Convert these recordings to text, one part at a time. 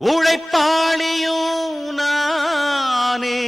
உழைப்பாளியும் நானே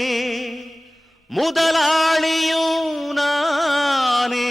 முதலாளியும் நானே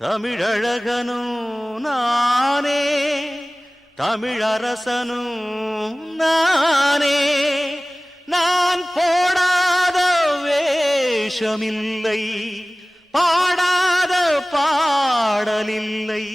தமிழழகனும் நானே தமிழரசனும் நானே நான் போடாத வேஷமில்லை பாடாத பாடலில்லை.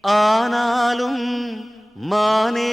ஆனாலும் மானே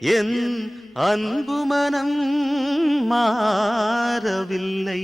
என் அன்பு மனம் மாறவில்லை.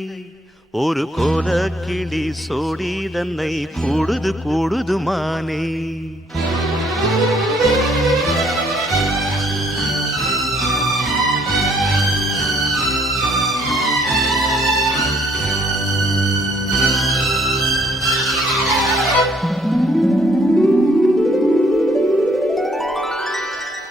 ஒரு கோலக்கிளி சோடி தன்னை கூடுது கூடுதுமானே.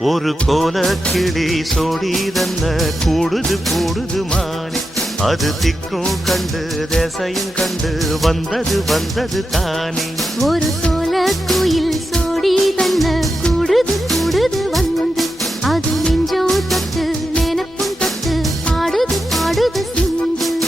ஒரு கோலக்கிளி சோடி தன்ன கூடுது கூடுது மானே. அது திக்கும் கண்டு தேசையும் கண்டு வந்தது வந்தது தானே. ஒரு சோல குயில் சோடி தன்ன கூடுது கூடுது வந்து. அது நெஞ்சோ தொட்டு நினப்பும் தொட்டு பாடுது பாடுது சிந்து.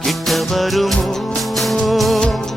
கிட்ட வருமோ?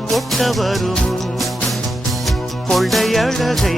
கொட்ட வருமோ? கொள்ளையழகை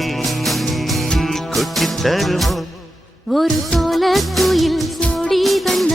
கொட்டித் தருவோம். ஒரு சோல குயில் சோடி வண்ண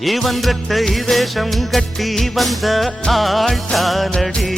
இவன் ரெட்டை வேஷம் கட்டி வந்த ஆள் தானடி.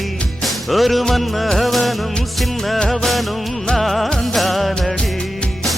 ஒரு மன்னவனும் சின்னவனும் நான் தானடி.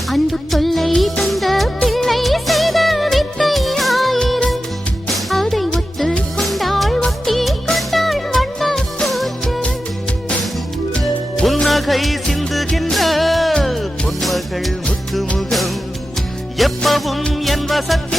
அன்பு தொல்லை தந்த பிள்ளை செய்த வித்தை ஆயிரம் அதை ஒத்து கொண்டாள் ஒட்டி கொண்டாள் வண்ண புன்னகை சிந்துகின்ற பொன்மகள் முத்துமுகம். எப்பவும் என் வசத்தில்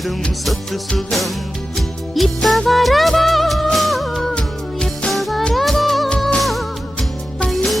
வந்திடும் சொத்து சுகம். இப்ப வரவோ எப்ப வரவோ? பள்ளி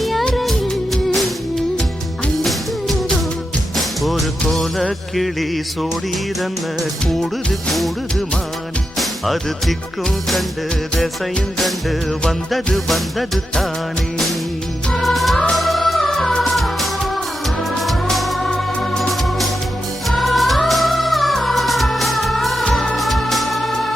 ஒரு கோல கிளி சோடி தன்ன கூடுது கூடுது மான். அது திக்கும் கண்டு திசையும் கண்டு வந்தது வந்தது தானே.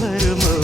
வருமோ?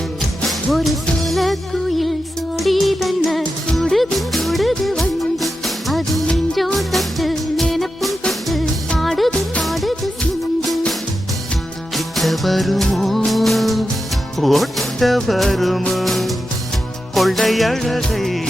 ஒரு சோல குயில் சோடி தன்ன கூடுது கூடுது வந்து. அது நெஞ்சோ தொட்டு நினப்பும் தொட்டு பாடுது பாடுது சிந்து. கிட்ட வருமோ ஒட்ட வருமோ கொள்ளையழகை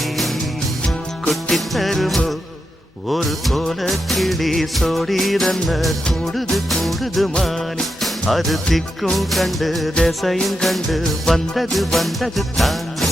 கொட்டித் தருமோ ஒரு கோல கிளி சோடி தன்ன கூடுது கூடுது மானி. அது திக்கும் கண்டு திசையும் கண்டு வந்தது வந்தது தான்.